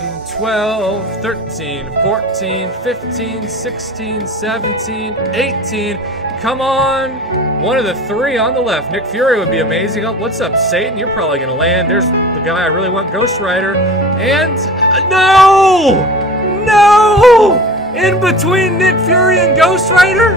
12, 13, 14, 15, 16, 17, 18. Come on. One of the three on the left. Nick Fury would be amazing. Oh, what's up, Satan? You're probably going to land. There's the guy I really want, Ghost Rider. And uh, no! No! In between Nick Fury and Ghost Rider?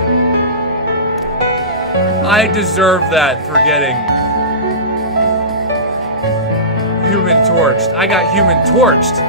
I deserve that for getting human torched. I got human torched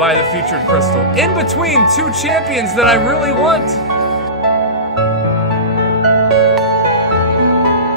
by the featured crystal. In between two champions that I really want.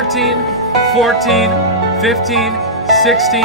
13, 14, 15, 16,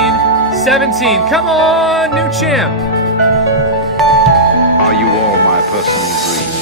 17. Come on, new champ. Are you all my personal dreams?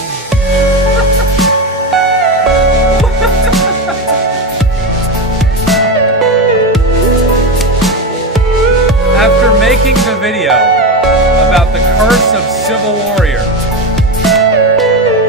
After making the video about the curse of Civil Warrior,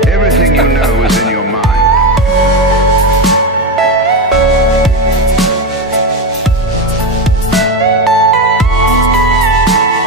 Everything you know is in your mind.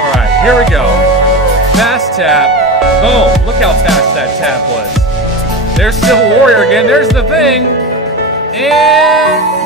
Alright, here we go. Fast tap. Boom. Look how fast that tap was. There's Civil Warrior again. There's the thing. And.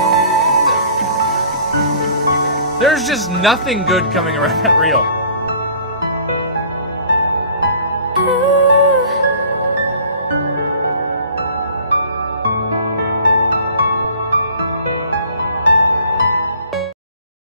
There's just nothing good coming around that reel.